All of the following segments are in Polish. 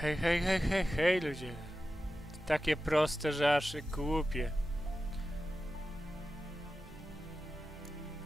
Hej, hej, hej, hej, hej, ludzie. Takie proste, że aż głupie.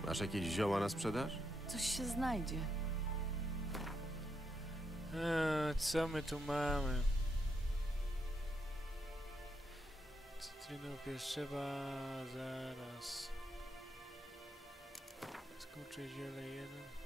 Masz jakieś zioła na sprzedaż? Coś się znajdzie. Eee, co my tu mamy? Cytrynów jest trzeba zaraz. Skurcze ziele jeden.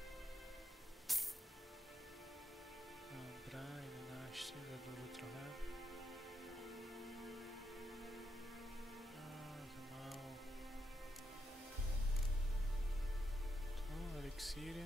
Eliksiry.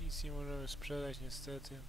Nic nie możemy sprzedać niestety.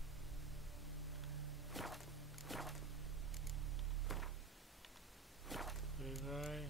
Bywaj.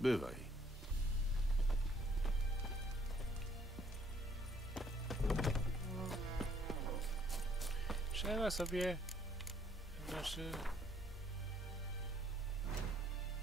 Bywaj. Trzeba sobie znaczy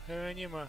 chyba nie ma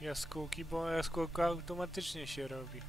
jaskółki, bo jaskółka automatycznie się robi.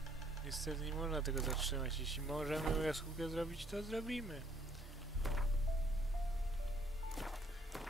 Niestety nie można tego zatrzymać. Jeśli możemy jaskółkę zrobić, to zrobimy.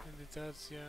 Medytacja.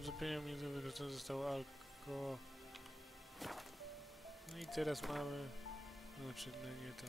Uzupełniam do wyrzucenia zostało alko. I teraz mamy. Znaczy, no nie to.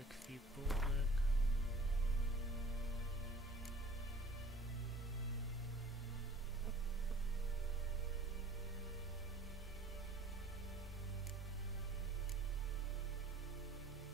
Ekwipunek.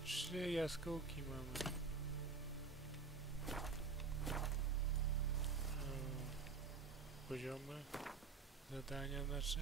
Trzy jaskółki mamy. Eee, Poziomy. Zadania znaczy.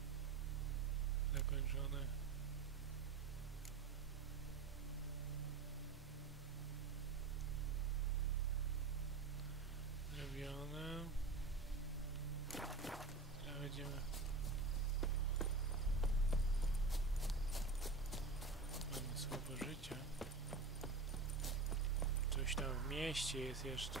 Mieście jest jeszcze.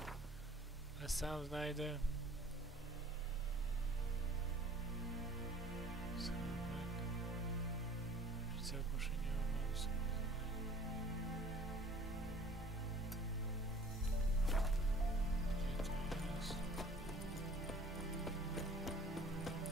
A sam znajdę. Widzę ogłoszenie o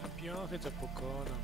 to piąchy to pokonam.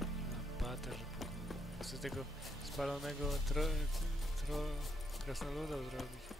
Mam pata, że pokonam. Chcę tego spalonego tro, tro, krasnoluda zrobić.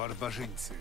Barbarzyńcy.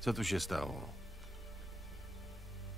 Co tu się stało?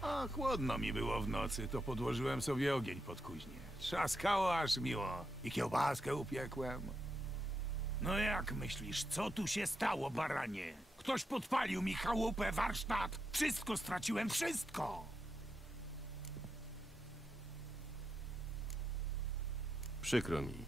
A chłodno mi było w nocy, to podłożyłem sobie ogień pod kuźnię. Trzaskało aż miło i kiełbaskę upiekłem. No jak myślisz, co tu się stało, baranie? Ktoś podpalił mi chałupę, warsztat. Wszystko straciłem, wszystko! Przykro mi.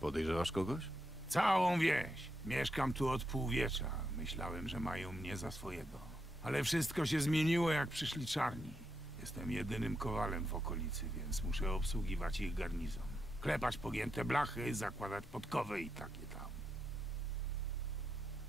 Podejrzewasz kogoś? Całą wieś. Mieszkam tu od półwiecza. Myślałem, że mają mnie za swojego. Ale wszystko się zmieniło, jak przyszli czarni. Jestem jedynym kowalem w okolicy, więc muszę obsługiwać ich garnizon. Klepać pogięte blachy, zakładać podkowy i takie tam.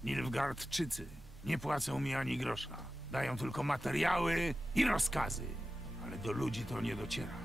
Nilfgaardczycy nie płacą mi ani grosza. Dają tylko materiały i rozkazy. Ale do ludzi to nie dociera.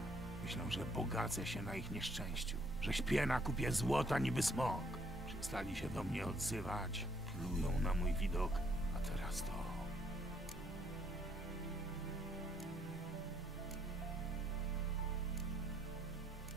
Myślą, że bogacę się na ich nieszczęściu. Że śpię na kupie złota niby smok. Przestali się do mnie odzywać. Plują na mój widok. A teraz to...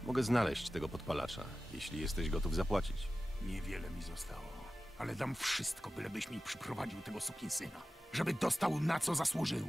Mogę znaleźć tego podpalacza, jeśli jesteś gotów zapłacić. Niewiele mi zostało. Ale dam wszystko, bylebyś mi przyprowadził tego sukinsyna. Żeby dostał na co zasłużył.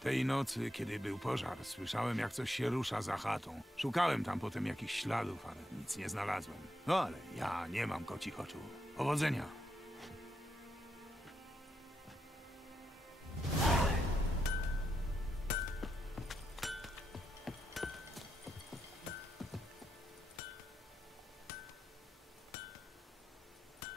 Tej nocy, kiedy był pożar, słyszałem jak coś się rusza za chatą. Szukałem tam potem jakichś śladów, ale nic nie znalazłem. No ale ja nie mam kocich oczu. Powodzenia.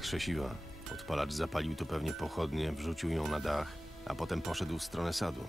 Krzesiwa. Podpalacz zapalił tu pewnie pochodnie, wrzucił ją na dach, a potem poszedł w stronę sadu.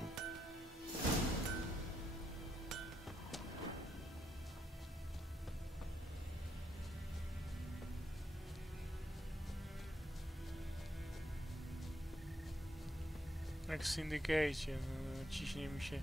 Jak w Syndicate, no, ciśnie mi się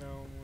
na umysł.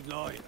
Gloria.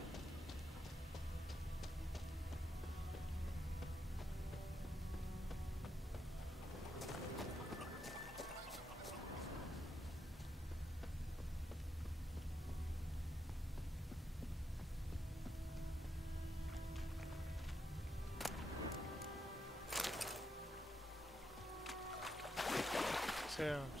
Yeah.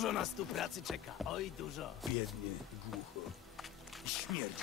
Dużo nas tu pracy czeka. Oj, dużo. Biednie, głucho. Śmierć.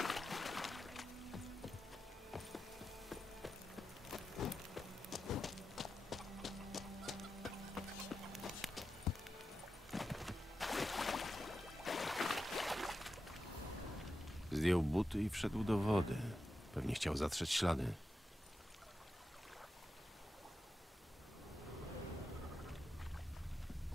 Zdjął buty i wszedł do wody. Pewnie chciał zatrzeć ślady.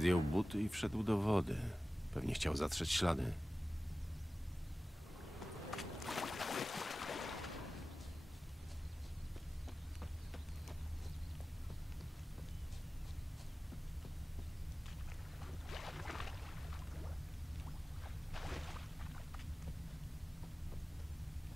Zdjął buty i wszedł do wody. Pewnie chciał zatrzeć ślady.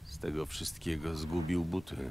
Z tego wszystkiego zgubił buty.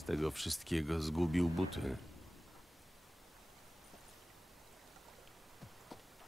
Z tego wszystkiego zgubił buty.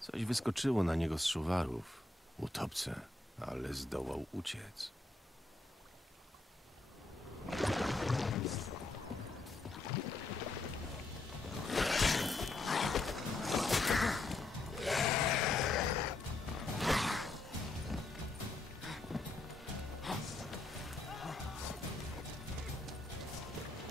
Coś wyskoczyło na niego z szuwarów. Utopce, ale zdołał uciec.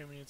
Gdzie mnie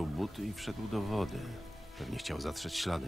Zdjął buty i wszedł do wody. Pewnie chciał zatrzeć ślady.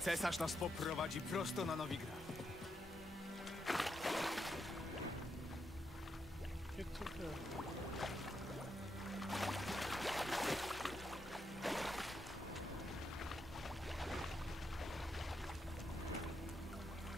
Cesarz nas poprowadzi prosto na Nowigrad.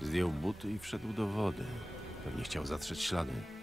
Zdjął buty i wszedł do wody. Pewnie chciał zatrzeć ślady.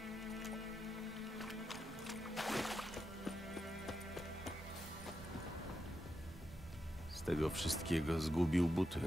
Tego wszystkiego zgubił buty.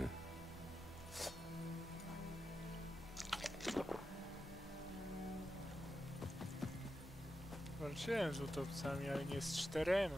Walczyłem z utopcami, ale nie z czterema.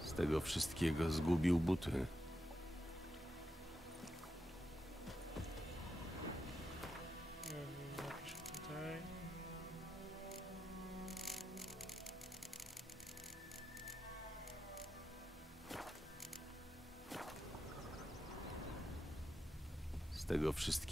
Z tego wszystkiego zgubił buty.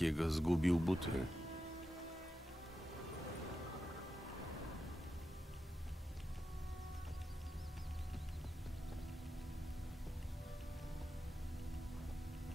Tego wszystkiego zgubił buty.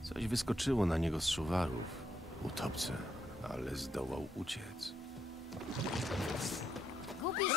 Coś wyskoczyło na niego z szuwarów. Utopce, ale zdołał uciec. Gubisz.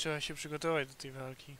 Trzeba się przygotować do tej walki.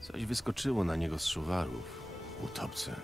Coś wyskoczyło na niego z szuwarów. Utopce,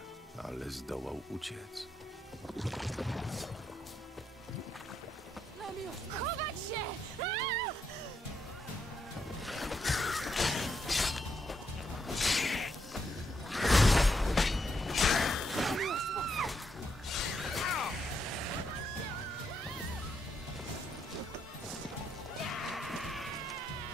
ale zdołał uciec. Ah!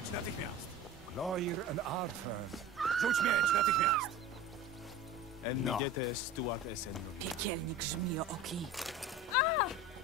miecz natychmiast. Loir and Arthur. Rzuć miecz natychmiast. No. Piekielnik żmijooki.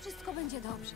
Wszystko będzie dobrze.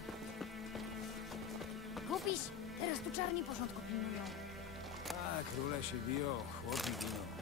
Kupisz? Teraz tu czarni porządku pilnują. A, króle się biją, chłopi giną.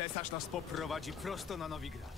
Cesarz nas poprowadzi prosto na Nowigrad.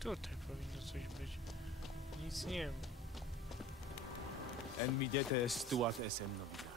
Tutaj powinno coś być. Nic nie wiem. En midete estuat esem Novigrad.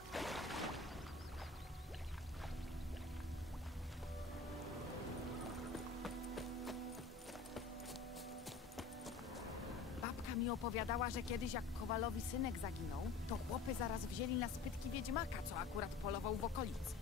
Opowiadała, że kiedyś jak Kowalowi synek zaginął, to chłopy zaraz wzięli na spytki wiedźmaka, co akurat polował w okolicy.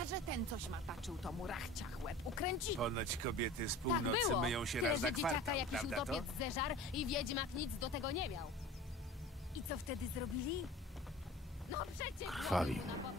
A że ten coś mataczył, to mu rachciach łeb ukręci. Ponoć kobiety z Tak północy było. myją się Tyle, raz że dzieciaka kwartał, jakiś prawda to? utopiec zeżar i wiedźmak nic do tego nie miał. I co wtedy zrobili? No przecież... Krwawi,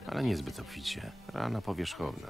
na ale niezbyt obficie. Rana powierzchowna.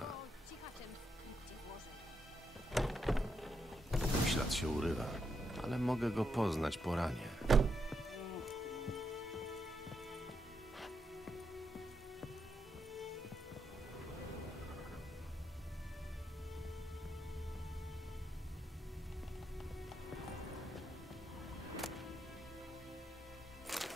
Ślad się urywa, ale mogę go poznać po ranie.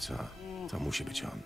Utopca. To musi być on.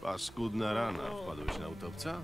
Paskudna rana. Wpadłeś na utopca?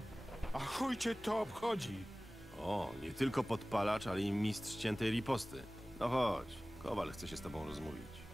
A chuj cię to obchodzi? O, nie tylko podpalacz, ale i mistrz ciętej riposty. No chodź, Kowal chce się z tobą rozmówić.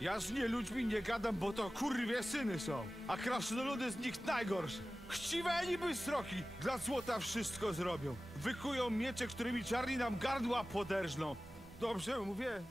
Ja z nie ludźmi nie gadam, bo to kurwie syny są. A krasnoludy z nich najgorsze. Chciwe niby sroki, dla złota wszystko zrobią. Wykują miecze, którymi czarni nam gardła poderżną. Dobrze mówię?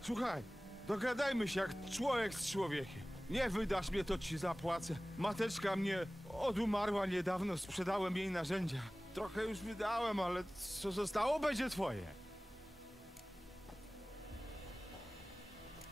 Słuchaj, dogadajmy się jak człowiek z człowiekiem. Nie wydasz mnie, to ci zapłacę. Mateczka mnie odumarła niedawno, sprzedałem jej narzędzia. Trochę już wydałem, ale co zostało, będzie twoje.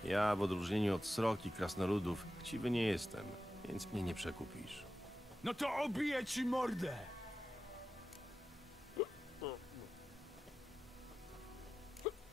Ja w odróżnieniu od srok i krasnoludów chciwy nie jestem, więc mnie nie przekupisz. No to obiję ci mordę!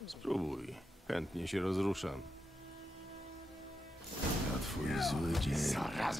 Spróbuj, chętnie się rozruszam. Na twój zły dzień. A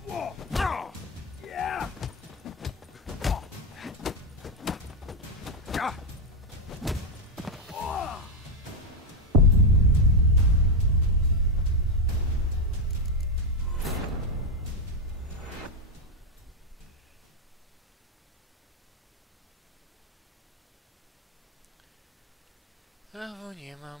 bo nie mam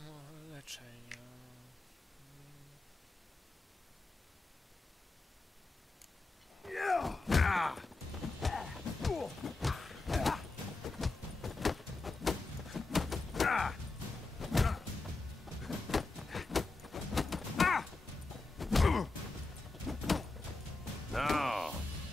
leczenia. No,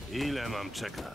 ile mam czekać?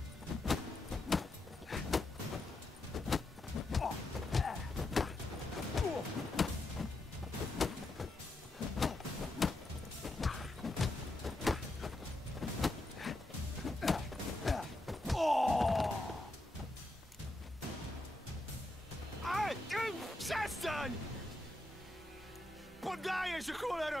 Poddaję się, cholera!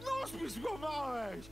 Nóż mi złamałeś!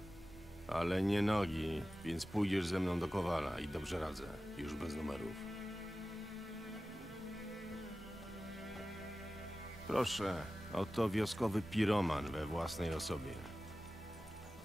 Ale nie nogi, więc pójdziesz ze mną do Kowala i dobrze radzę, już bez numerów. Proszę, oto wioskowy piroman we własnej osobie.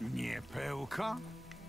Nie pełka?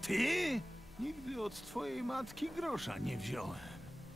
Ty? Nigdy od twojej matki grosza nie wziąłem.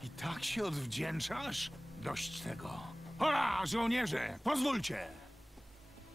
I tak się odwdzięczasz? Dość tego. Hora, żołnierze, pozwólcie!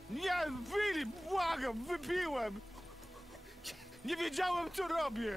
Nie, Willy, błagam, wypiłem! Nie wiedziałem, co robię!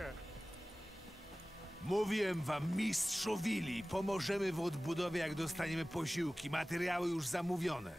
Mówiłem wam, mistrzu Willi, pomożemy w odbudowie, jak dostaniemy posiłki. Materiały już zamówione.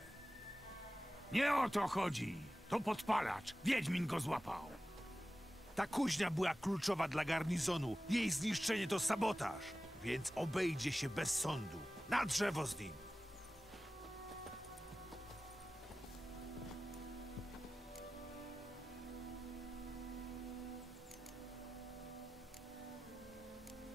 Nie o to chodzi. To podpalacz. Wiedźmin go złapał. Ta kuźnia była kluczowa dla garnizonu. Jej zniszczenie to sabotaż. Więc obejdzie się bez sądu. Na drzewo z nim.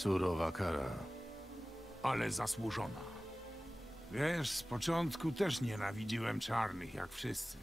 Surowa kara. ale zasłużona. Wiesz, z początku też nienawidziłem czarnych, jak wszyscy.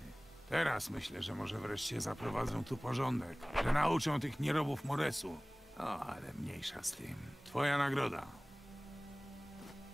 Teraz myślę, że może wreszcie zaprowadzą tu porządek, że nauczą tych nierobów Moresu. O, ale mniejsza z tym. Twoja nagroda.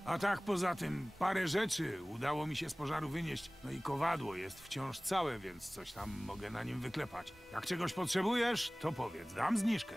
A tak poza tym, parę rzeczy udało mi się z pożaru wynieść. No i kowadło jest wciąż całe, więc coś tam mogę na nim wyklepać. Jak czegoś potrzebujesz, to powiedz, dam zniżkę.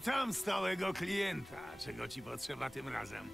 Witam stałego klienta. Czego ci potrzeba tym razem?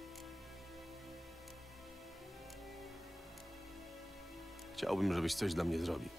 Chciałbym, żebyś coś dla mnie zrobił.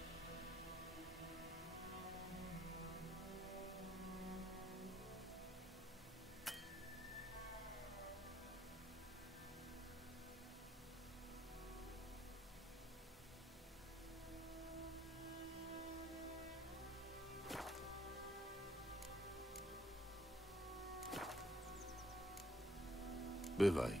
Bywaj.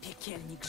Piekielnik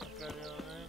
naprawiony.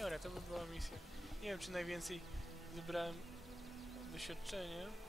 Dobra, to by była misja. Nie wiem, czy najwięcej zebrałem doświadczenia.